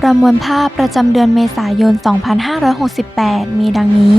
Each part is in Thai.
ประมวลภาพประจำเดือนเมษายน 2568 มีดังนี้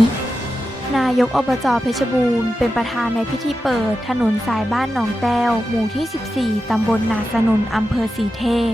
นายกอบจเพชรบูรณ์เป็นประธานในพิธีเปิด ถนนสายบ้านหนองแต้ว หมู่ที่ 14 ตำบลนาสนุน อำเภอสีเทพ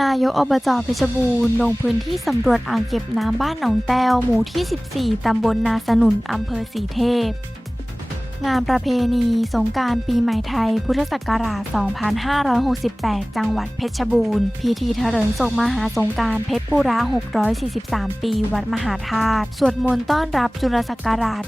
นายกอบจเพชรบูรณ์ลงพื้นที่สำรวจอ่างเก็บน้ำบ้านหนองแต้ว หมู่ที่ 14 ตำบลนาสนุน อำเภอสีเทพ งานประเพณีสงการปีใหม่ไทย พุทธศักราช 2568 จังหวัดเพชรบูรณ์ พิธีเถริงศกมหาสงการเพชรปุระ 643 ปี วัดมหาธาตุ สวดมนต์ต้อนรับจุลศักราช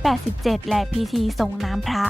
1487 และพิธีส่งน้ำพระ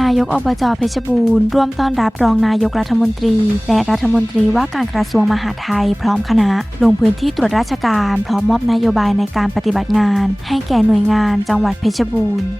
นายกอบจเพชรบูรณ์ร่วมต้อนรับรองนายกรัฐมนตรี และรัฐมนตรีว่าการกระทรวงมหาดไทย พร้อมคณะ ลงพื้นที่ตรวจราชการ พร้อมมอบนโยบายในการปฏิบัติงาน ให้แก่หน่วยงานจังหวัดเพชรบูรณ์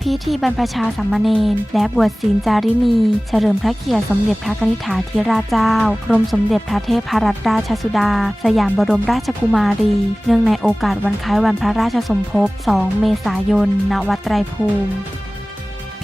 พิธีบรรพชาสัมมเนนและบวชศีลจารินีเฉลิมพระเกียรติสมเด็จพระกนิษฐาธิราชเจ้ากรมสมเด็จพระเทพรัตนราชสุดา สยามบรมราชกุมารี เนื่องในโอกาสวันคล้ายวันพระราชสมภพ 2 เมษายน ณ วัดไตรภูมิ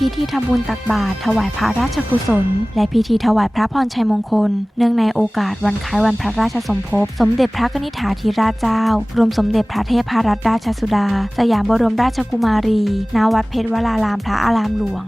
พิธีทำบุญตักบาตรถวายพระราชกุศล และพิธีถวายพระพรชัยมงคล เนื่องในโอกาสวันคล้ายวันพระราชสมภพ สมเด็จพระกนิษฐาธิราชเจ้ากรมสมเด็จพระเทพรัตนราชสุดา สยามบรมราชกุมารี ณ วัดเพชรวรารามพระอารามหลวง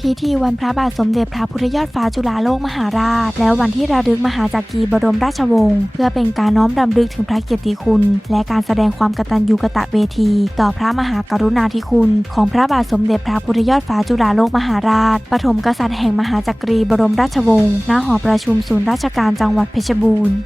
พิธีวันพระบาทสมเด็จพระพุทธยอดฟ้าจุฬาโลกมหาราช และวันที่ระลึกมหาจักรีบรมราชวงศ์เพื่อเป็นการน้อมรำลึกถึงพระเกียรติคุณ และการแสดงความกตัญญูกะตะเวที ต่อพระมหากรุณาธิคุณ ของพระบาทสมเด็จพระพุทธยอดฟ้าจุฬาโลกมหาราช ปฐมกษัตริย์แห่งมหาจักรีบรมราชวงศ์ณหอประชุมศูนย์ราชการจังหวัดเพชรบูรณ์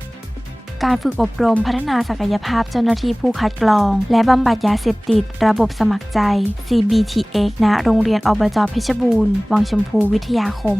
การฝึกอบรมพัฒนาศักยภาพเจ้าหน้าที่ผู้คัดกรอง และบำบัดยาเสพติด ระบบสมัครใจ CBTX ณ โรงเรียนอบจเพชรบูรณ์ วังชมพูวิทยาคม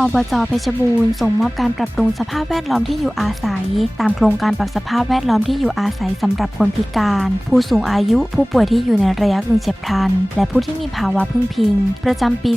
อบจเพชรบูรณ์ส่งมอบการปรับปรุงสภาพแวดล้อมที่อยู่อาศัย ตามโครงการปรับสภาพแวดล้อมที่อยู่อาศัยสำหรับคนพิการ ผู้สูงอายุผู้ป่วยที่อยู่ในระยะกึ่งเจ็บพลัน และผู้ที่มีภาวะพึ่งพิง ประจำปี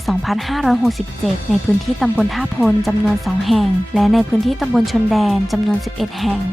2567 ในพื้นที่ตำบลท่าพลจำนวน 2 แห่ง และในพื้นที่ตำบลชนแดนจำนวน 11 แห่ง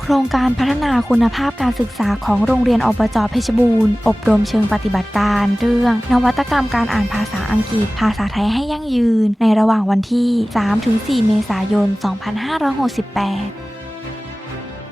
โครงการพัฒนาคุณภาพการศึกษาของโรงเรียนอบจเพชรบูรณ์ อบรมเชิงปฏิบัติการ เรื่อง นวัตกรรมการอ่านภาษาอังกฤษภาษาไทยให้ยั่งยืน ในระหว่างวันที่ 3-4 เมษายน 2568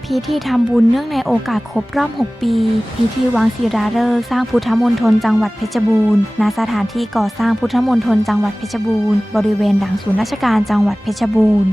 พิธีทำบุญเนื่องในโอกาสครบรอบ 6 ปี พิธีวางศิลาฤกษ์สร้างพุทธมณฑลจังหวัดเพชรบูรณ์ ณ สถานที่ก่อสร้างพุทธมณฑลจังหวัดเพชรบูรณ์ บริเวณหลังศูนย์ราชการจังหวัดเพชรบูรณ์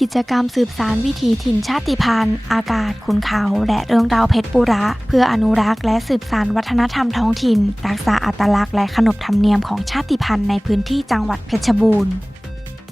กิจกรรมสืบสารวิถีถิ่นชาติพันธุ์ อากาศขุนเขา และเรื่องราวเพชรปุระ เพื่ออนุรักษ์และสืบสารวัฒนธรรมท้องถิ่น รักษาอัตลักษณ์และขนบธรรมเนียมของชาติพันธุ์ในพื้นที่จังหวัดเพชรบูรณ์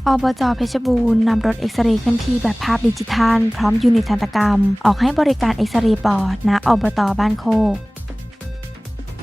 อบจเพชรบูรณ์นำรถเอ็กซเรย์เคลื่อนที่แบบภาพดิจิทัล พร้อมยูนิตทันตกรรม ออกให้บริการเอ็กซเรย์ปอดณอบตบ้านโคก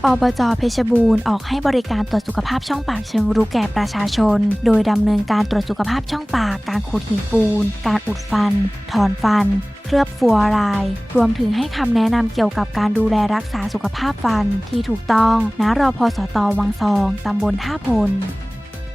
อบจเพชรบูรณ์ออกให้บริการตรวจสุขภาพช่องปากเชิงรุกแก่ประชาชน โดยดำเนินการตรวจสุขภาพช่องปาก การขูดหินปูน การอุดฟัน ถอนฟัน เคลือบฟัวราย รวมถึงให้คำแนะนำเกี่ยวกับการดูแลรักษาสุขภาพฟันที่ถูกต้องณรพสตวังซองตำบลท่าพล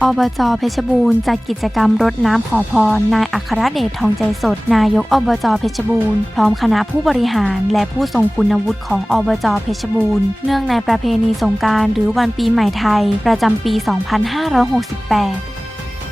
อบจเพชรบูรณ์จัดกิจกรรมรดน้ำขอพร นายอัครเดชทองใจสด นายกอบจเพชรบูรณ์พร้อมคณะผู้บริหาร และผู้ทรงคุณวุฒิของอบจเพชรบูรณ์เนื่องในประเพณีสงการหรือวันปีใหม่ไทย ประจำปี 2568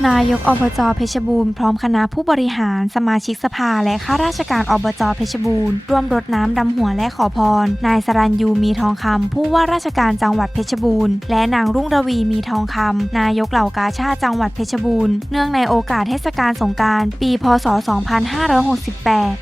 นายกอบจเพชรบูรณ์พร้อมคณะผู้บริหาร สมาชิกสภาและข้าราชการอบจเพชรบูรณ์ร่วมรดน้ำดำหัวและขอพร นายสรัญยูมีทองคำผู้ว่าราชการจังหวัดเพชรบูรณ์และนางรุ่งระวีมีทองคำนายกเหล่ากาชาติจังหวัดเพชรบูรณ์เนื่องในโอกาสเทศกาลสงกรารปี พศ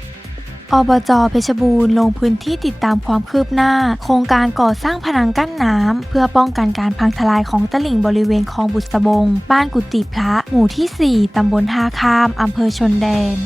2568 อบจเพชรบูรณ์ลงพื้นที่ติดตามความคืบหน้า โครงการก่อสร้างผนังกั้นน้ำเพื่อป้องกันการพังทลายของตลิ่งบริเวณคลองบุษบง บ้านกุฏิพระ หมู่ที่ 4ตำบลท่าข้ามอำเภอชนแดน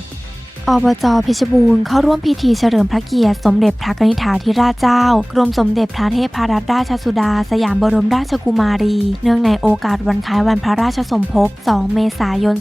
อบจเพชรบูรณ์เข้าร่วมพิธีเฉลิมพระเกียรติ สมเด็จพระกนิษฐาธิราชเจ้า กรมสมเด็จพระเทพรัตนราชสุดา สยามบรมราชกุมารี เนื่องในโอกาสวันคล้ายวันพระราชสมภพ 2 เมษายน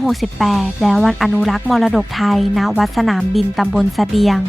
2568 และวันอนุรักษ์มรดกไทย ณ วัดสนามบินตำบลเสดียง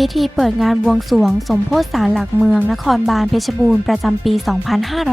พิธีเปิดงานบวงสรวงสมโพธิสารหลักเมือง นครบาลเพชรบูรณ์ประจำปี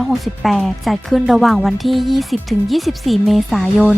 2568 จัดขึ้นระหว่างวันที่ 20-24 เมษายน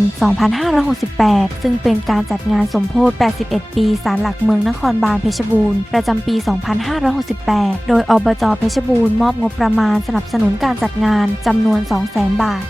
2568 ซึ่งเป็นการจัดงานสมโพธิ 81 ปีศาลหลักเมืองนครบาลเพชรบูรณ์ประจำปี 2568 โดยอบจเพชรบูรณ์มอบงบประมาณสนับสนุนการจัดงานจำนวน 200,000 บาท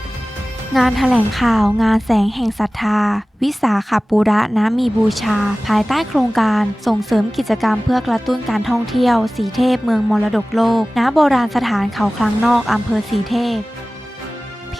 งานถแถลงข่าวงานแสงแห่งศรัทธา วิสาขปูระน้ำมีบูชา ภายใต้โครงการส่งเสริมกิจกรรมเพื่อกระตุ้นการท่องเที่ยว สีเทพเมืองมรดกโลก ณโบราณสถานเขาคลังนอกอำเภอสีเทพ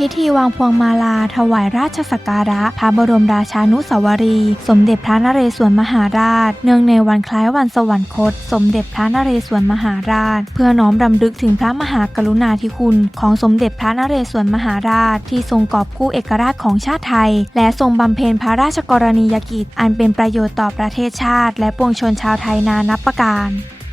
พิธีวางพวงมาลา ถวายราชสักการะ พระบรมราชานุสาวรีย์สมเด็จพระนเรศวรมหาราช เนื่องในวันคล้ายวันสวรรคต สมเด็จพระนเรศวรมหาราช เพื่อน้อมรำลึกถึงพระมหากรุณาธิคุณ ของสมเด็จพระนเรศวรมหาราช ที่ทรงกอบกู้เอกราชของชาติไทย และทรงบำเพ็ญพระราชกรณียกิจ อันเป็นประโยชน์ต่อประเทศชาติ และปวงชนชาวไทยนานับประการ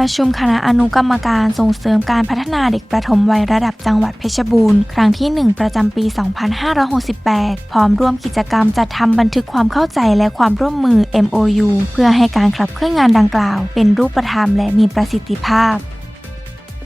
ประชุมคณะอนุกรรมการส่งเสริมการพัฒนาเด็กประถมวัยระดับจังหวัดเพชรบูรณ์ ครั้งที่ 1 ประจำปี 2568 พร้อมร่วมกิจกรรมจัดทำบันทึกความเข้าใจและความร่วมมือ MOU เพื่อให้การขับเคลื่อนงานดังกล่าว เป็นรูปธรรมและมีประสิทธิภาพ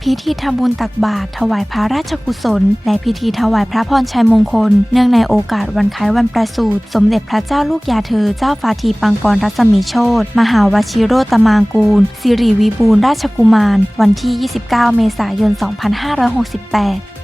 พิธีทำบุญตักบาตรถวายพระราชกุศล และพิธีถวายพระพรชัยมงคล เนื่องในโอกาสวันคล้ายวันประสูติสมเด็จพระเจ้าลูกยาเธอเจ้าฟ้าทีปังกรรัศมีโชตมหาวชิโรตมางกูลสิริวิบูลราชกุมาร วันที่ 29 เมษายน 2568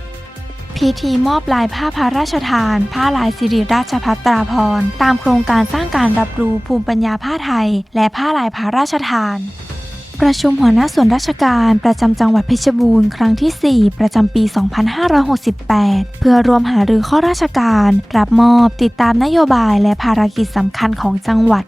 พิธีมอบลายผ้าพระราชทาน ผ้าลายสิริราชพัตราพร ตามโครงการสร้างการรับรู้ภูมิปัญญาผ้าไทย และผ้าลายพระราชทาน ประชุมหัวหน้าส่วนราชการประจำจังหวัดเพชรบูรณ์ครั้งที่ 4 ประจำปี 2568 เพื่อรวมหารือข้อราชการ รับมอบติดตามนโยบายและภารกิจสำคัญของจังหวัด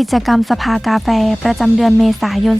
กิจกรรมสภากาแฟประจำเดือนเมษายน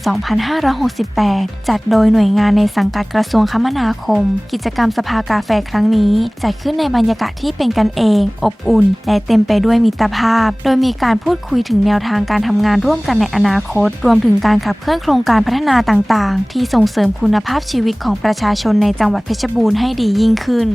2568 จัดโดยหน่วยงานในสังกัดกระทรวงคมนาคม กิจกรรมสภากาแฟครั้งนี้ จัดขึ้นในบรรยากาศที่เป็นกันเอง อบอุ่น และเต็มไปด้วยมิตรภาพ โดยมีการพูดคุยถึงแนวทางการทำงานร่วมกันในอนาคต รวมถึงการขับเคลื่อนโครงการพัฒนาต่าง ๆ ที่ส่งเสริมคุณภาพชีวิตของประชาชนในจังหวัดเพชรบูรณ์ให้ดียิ่งขึ้น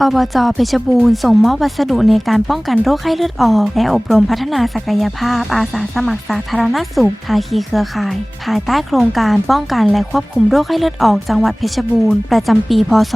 อบจเพชรบูรณ์ส่งมอบวัสดุในการป้องกันโรคไข้เลือดออก และอบรมพัฒนาศักยภาพอาสาสมัครสาธารณสุขภาคีเครือข่าย ภายใต้โครงการป้องกันและควบคุมโรคไข้เลือดออกจังหวัดเพชรบูรณ์ประจำปี พศ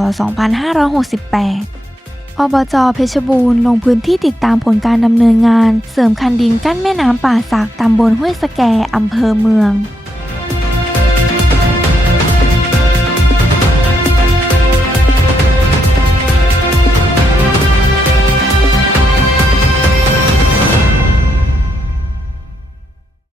2568อบจเพชรบูรณ์ลงพื้นที่ติดตามผลการดำเนินงาน เสริมคันดินกั้นแม่น้ำป่าสักตำบลห้วยสแกอำเภอเมือง